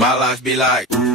My life be like.